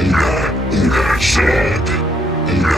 Una, una, Zod. Una.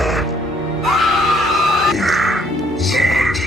Una, Zod.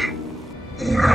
Una.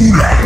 Una.